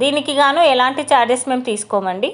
దీనికి గాను ఎలాంటి ఛార్జెస్ మేము తీసుకోమండి.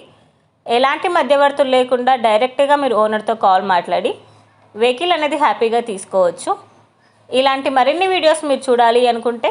ఎలాంటి మధ్యవర్తులు లేకుండా డైరెక్ట్గా మీరు ఓనర్తో కాల్ మాట్లాడి వెహికల్ అనేది హ్యాపీగా తీసుకోవచ్చు. ఇలాంటి మరిన్ని వీడియోస్ మీరు చూడాలి అనుకుంటే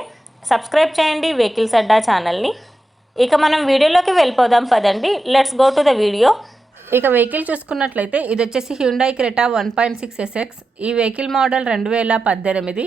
సబ్స్క్రైబ్ చేయండి వెహికల్స్ అడ్డా ఛానల్ని ఇక మనం వీడియోలోకి వెళ్ళిపోదాం పదండి. Let's go to the video ఇక వెహికల్ చూసుకున్నట్లయితే ఇది వచ్చేసి Hyundai Creta one point six SX ఈ వెహికల్ మోడల్ రెండు వేల పద్దెనిమిది.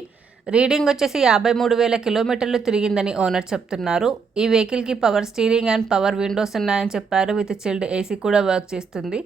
రీడింగ్ వచ్చేసి యాభై మూడు వేల కిలోమీటర్లు తిరిగిందని ఓనర్ చెప్తున్నారు. ఈ వెహికల్కి power steering and power windows ఉన్నాయని చెప్పారు. విత్ చిల్డ్ ఏసీ కూడా వర్క్ చేస్తుంది.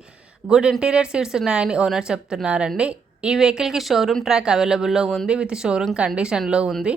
గుడ్ ఇంటీరియర్ సీట్స్ ఉన్నాయని ఓనర్ చెప్తున్నారండి. ఈ వెహికల్కి షోరూమ్ ట్రాక్ అవైలబుల్లో ఉంది. విత్ షోరూమ్ కండిషన్లో ఉంది.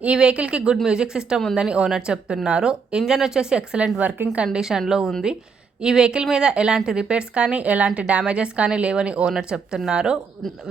ఈ వెహికల్కి గుడ్ మ్యూజిక్ సిస్టమ్ ఉందని ఓనర్ చెప్తున్నారు. ఇంజన్ వచ్చేసి ఎక్సలెంట్ వర్కింగ్ కండిషన్లో ఉంది. ఈ వెహికల్ మీద ఎలాంటి రిపేర్స్ కానీ ఎలాంటి డ్యామేజెస్ కానీ లేవని ఓనర్ చెప్తున్నారు.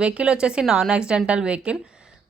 వెహికల్ వచ్చేసి నాన్ యాక్సిడెంటల్ వెహికల్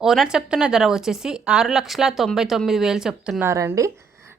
ఓనర్ చెప్తున్న ధర వచ్చేసి ఆరు లక్షల తొంభై తొమ్మిది వేలు చెప్తున్నారండి.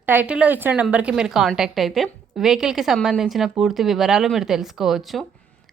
టైటిల్లో ఇచ్చిన నెంబర్కి మీరు కాంటాక్ట్ అయితే వెహికల్కి సంబంధించిన పూర్తి వివరాలు మీరు తెలుసుకోవచ్చు.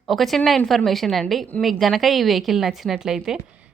ఒక చిన్న ఇన్ఫర్మేషన్ అండి మీకు గనక ఈ వెహికల్ నచ్చినట్లయితే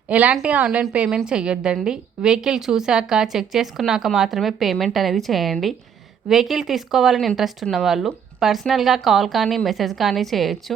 ఎలాంటి ఆన్లైన్ పేమెంట్ చేయొద్దండి వెహికల్ చూశాక చెక్ చేసుకున్నాక మాత్రమే పేమెంట్ అనేది చేయండి. వెహికల్ తీసుకోవాలని ఇంట్రెస్ట్ ఉన్న వాళ్ళు పర్సనల్గా కాల్ కానీ మెసేజ్ కానీ చేయొచ్చు.